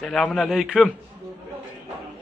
Selamun aleyküm.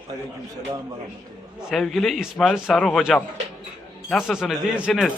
Aleykümselam ve rahmetullah. Sevgili İsmail Sarı hocam. Nasılsınız? İyisiniz?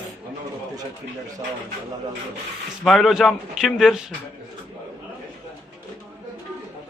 Çok teşekkürler, sağ olun. Allah razı olsun. İsmail hocam kimdir?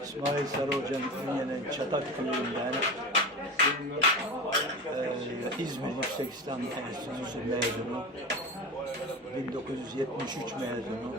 İsmail Sarı Hocam Ünye'nin Çatak Köyü'nden eee İzmir Yüksek İslam Enstitüsü mezunu. 1973 mezunu.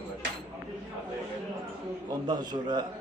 Ondan sonra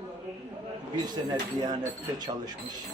bir sene Diyanet'te çalışmış.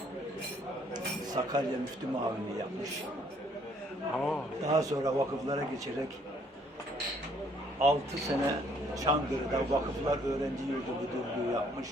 Sakarya Müftü Mavini yapmış. Daha sonra vakıflara geçerek 6 sene Çankırı'da vakıflar öğrenci yurdu müdürlüğü yapmış.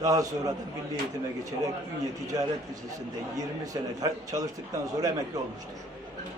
Daha sonra da milli eğitime geçerek Ünye Ticaret Lisesi'nde 20 sene çalıştıktan sonra emekli olmuştur.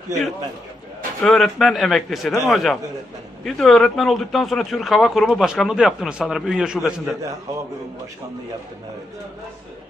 Bir Bir- öğretmen. emeklisi değil mi hocam? Öğretmenim. Bir de öğretmen olduktan sonra Türk Hava Kurumu Başkanlığı da yaptınız sanırım Ünye Şubesi'nde. Ünye'de Hava Kurumu Başkanlığı yaptım evet.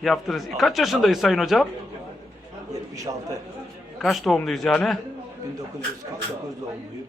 Yaptınız. Kaç yaşındayız Sayın Hocam? 76. Kaç doğumluyuz yani? 1949 doğumluyum.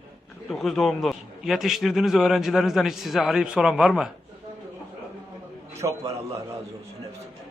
9 doğumlu. Yetiştirdiğiniz öğrencilerinizden hiç size arayıp soran var mı? Çok var Allah razı olsun hepsinden.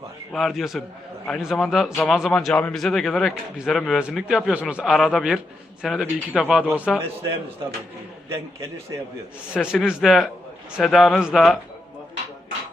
Var. Var diyorsun. Aynı zamanda zaman zaman camimize de gelerek bizlere müezzinlik de yapıyorsunuz. Arada bir, senede bir iki defa da olsa Mesleğimiz tabii ki. Denk gelirse yapıyoruz. sesiniz de, sedanız da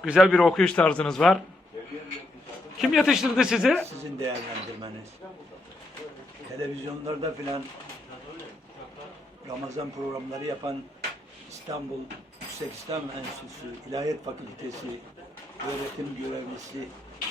güzel bir okuyuş tarzınız var. Kim yetiştirdi sizi? sizin değerlendirmeniz. Televizyonlarda filan Ramazan programları yapan İstanbul Yüksek İslam Enstitüsü İlahiyat Fakültesi öğretim görevlisi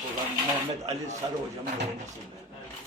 olan Mehmet Ali Sarı hocamın öğrencisiyim.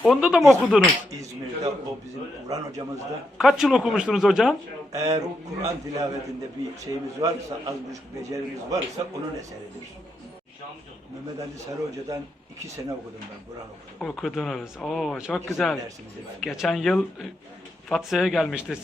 Onda da mı okudunuz? İzmir'de o bizim Kur'an hocamızdı. Kaç yıl okumuştunuz hocam? Eğer Kur'an tilavetinde bir şeyimiz varsa, az buçuk becerimiz varsa onun eseridir. Mehmet Ali Sarı Hoca'dan iki sene okudum ben, Kur'an okudum. Okudunuz. Oo çok güzel. Dersimizi. Geçen yıl e, Fatsa'ya gelmişti.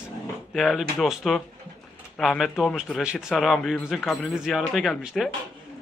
Değerli bir dostu. Rahmetli olmuştur. Reşit Sarıhan büyüğümüzün kabrini ziyarete gelmişti.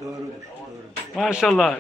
Doğrudur, doğrudur. Maşallah.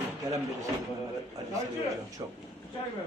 Muhterem birisi Mehmet Ali Sarı Hocam çok.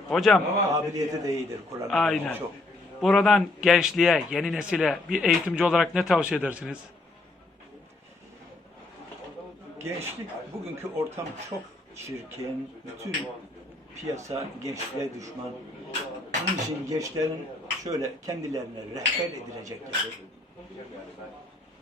Hocam Kabiliyeti de iyidir Kur'an'a. Aynen. Çok. buradan gençliğe, yeni nesile bir eğitimci olarak ne tavsiye edersiniz? Gençlik, bugünkü ortam çok çirkin. Bütün piyasa gençliğe düşman. Bunun için gençlerin şöyle kendilerine rehber edilecekleri,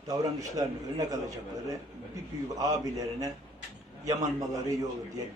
davranışlarını örnek alacakları bir büyük abilerine yamanmaları iyi olur diye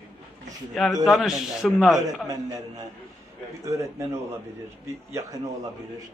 düşünüyorum. Yani Öğretmenlerine, danışsınlar. Öğretmenlerine, bir öğretmeni olabilir, bir yakını olabilir.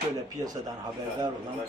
Şöyle piyasadan haberdar olan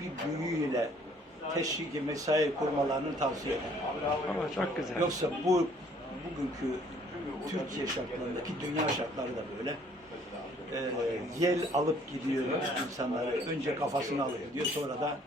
bir büyüğüyle teşviki mesai kurmalarını tavsiye ederim. Ama çok güzel. Yoksa bu bugünkü Türkiye şartlarındaki dünya şartları da böyle. Ee, yel alıp gidiyor insanları. Önce kafasını alıyor diyor sonra da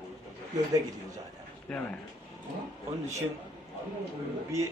gövde gidiyor zaten. Değil mi? Onun için bir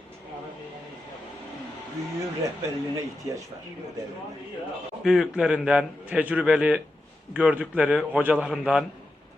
büyüğün rehberliğine ihtiyaç var bu devirde. Büyüklerinden, tecrübeli gördükleri hocalarından,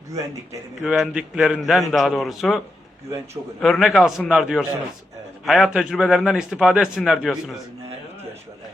Güvendiklerini. güvendiklerinden Güven daha çok- doğrusu Güven çok önemli. örnek alsınlar diyorsunuz. Evet, evet. Hayat tecrübelerinden istifade etsinler Bir diyorsunuz. örneğe ihtiyaç var. Evet.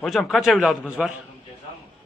Hocam kaç evladımız var?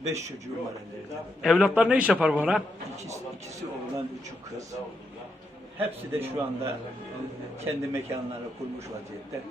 Beş çocuğum var ellerinde. Evlatlar ne iş yapar bu ara? İkisi, ikisi oğlan, üçü kız. Hepsi de şu anda kendi mekanlarını kurmuş vaziyette.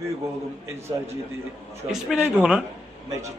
Büyük oğlum eczacıydı. Şu anda İsmi neydi onun? Mecit.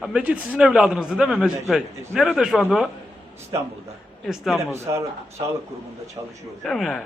Ha, Mecit sizin evladınızdı değil mi Mecit Bey? Mecit. Nerede şu anda o? İstanbul'da. İstanbul'da. Bir sağlık, sağlık kurumunda çalışıyor. Değil mi?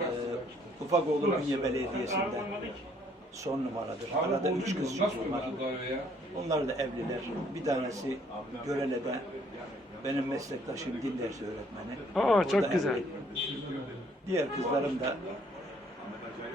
Ee, ufak oğlum Ünye Belediyesi'nde son numaradır. Arada üç kız çocuğum var. Onlar da evliler. Bir tanesi Görele'de benim meslektaşım din dersi öğretmeni. O çok güzel. evli. Diğer kızlarım da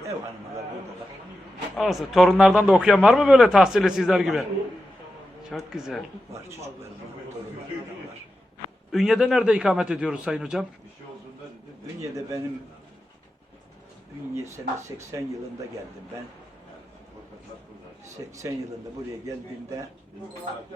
ev hanımlar buradalar. Olsun. Torunlardan da okuyan var mı böyle tahsili sizler gibi? Çok güzel. Var çocuklarım var, torunlarım var. Ünye'de nerede ikamet ediyoruz Sayın Hocam? Ünye'de benim Ünye sene 80 yılında geldim ben. 80 yılında buraya geldiğimde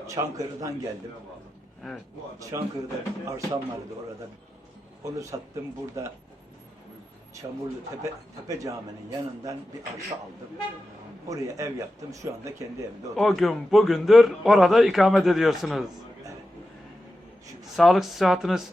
Çankırı'dan geldim. Evet. Çankırı'da arsam vardı orada. Onu sattım burada Çamurlu Tepe, Tepe Camii'nin yanından bir arsa aldım. Oraya ev yaptım. Şu anda kendi evimde oturuyorum. O gün bugündür orada ikamet ediyorsunuz. Sağlık sıhhatiniz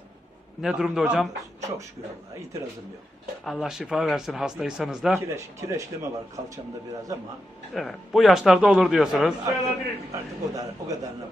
Ne durumda hocam? Çok şükür Allah'a. itirazım yok. Allah şifa versin hastaysanız da. Kireç, kireçleme var kalçamda biraz ama Evet. Bu yaşlarda olur diyorsunuz. artık o da o kadarını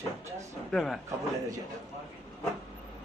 şey yapacağız. Değil mi? Kabul edeceğiz.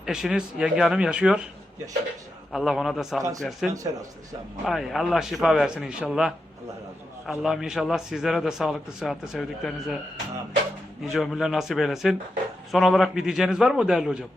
Eşiniz yenge hanım yaşıyor. Yaşarız. Allah ona da sağlık Kanser, versin. kanser hastası ama Ay Allah şifa versin inşallah. Allah razı olsun. Allah'ım inşallah sizlere de sağlıklı, sıhhatli sevdiklerinize Amin. nice ömürler nasip eylesin. Son olarak bir diyeceğiniz var mı değerli hocam?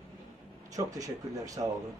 Çok teşekkürler sağ olun.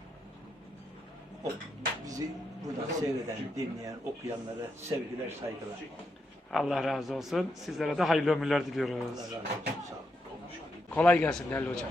Bizi buradan seyreden, dinleyen, okuyanlara sevgiler, saygılar. Allah razı olsun. Sizlere de hayırlı ömürler Allah diliyoruz. razı olsun. Sağ olun. Kolay gelsin değerli hocam.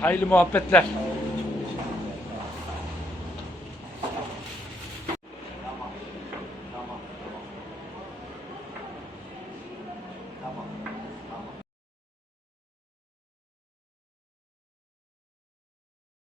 Hayırlı muhabbetler.